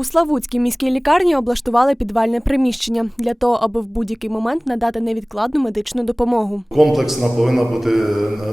У Славутській міській лікарні облаштували підвальне приміщення для того, аби в будь-який момент надати невідкладну медичну допомогу. Комплексна повинна бути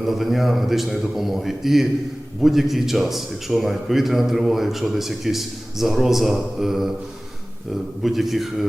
надання медичної допомоги. І будь-який час, якщо навіть повітряна тривога, якщо десь якась загроза е, е, будь-яких е,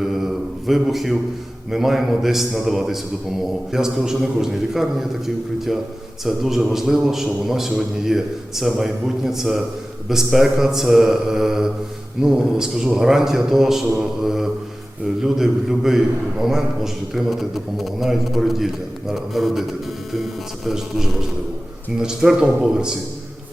вибухів, ми маємо десь надавати цю допомогу. Я скажу, що не кожній лікарні є такі укриття. Це дуже важливо, що воно сьогодні є. Це майбутнє, це безпека, це е, ну скажу гарантія того, що е, люди в будь-який момент можуть отримати допомогу, навіть породілля, нар- народити ту дитинку. Це теж дуже важливо. На четвертому поверсі,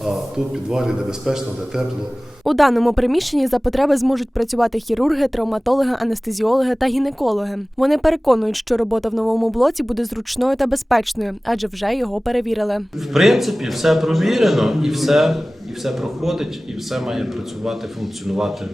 а тут підвалі, де безпечно, де тепло. У даному приміщенні за потреби зможуть працювати хірурги, травматологи, анестезіологи та гінекологи. Вони переконують, що робота в новому блоці буде зручною та безпечною, адже вже його перевірили. В принципі, все провірено і все, і все проходить, і все має працювати, функціонувати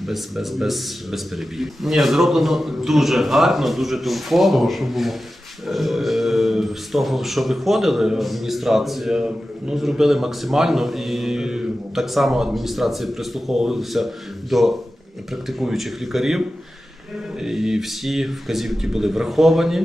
без, без, без, без перебігів. Ні, зроблено дуже гарно, дуже толково. Що було? З того, що виходили, адміністрація ну, зробили максимально, і так само адміністрація прислуховувалася до практикуючих лікарів, і всі вказівки були враховані.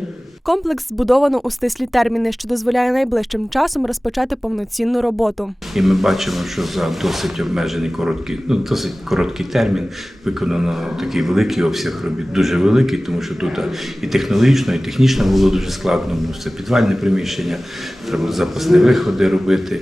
Комплекс збудовано у стислі терміни, що дозволяє найближчим часом розпочати повноцінну роботу. І ми бачимо, що за досить обмежений короткий, ну досить короткий термін виконано такий великий обсяг робіт, дуже великий, тому що тут і технологічно, і технічно було дуже складно. Ну, це підвальне приміщення, треба запасні виходи робити.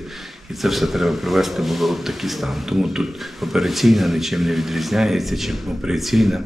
І це все треба привести було в такий стан. Тому тут операційна нічим не відрізняється, чим операційна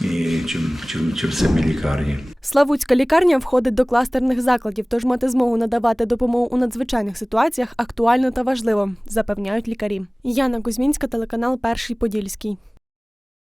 і чим, чим, чим самі лікарні. Славутська лікарня входить до кластерних закладів, тож мати змогу надавати допомогу у надзвичайних ситуаціях актуально та важливо, запевняють лікарі. Яна Кузьмінська, телеканал Перший Подільський.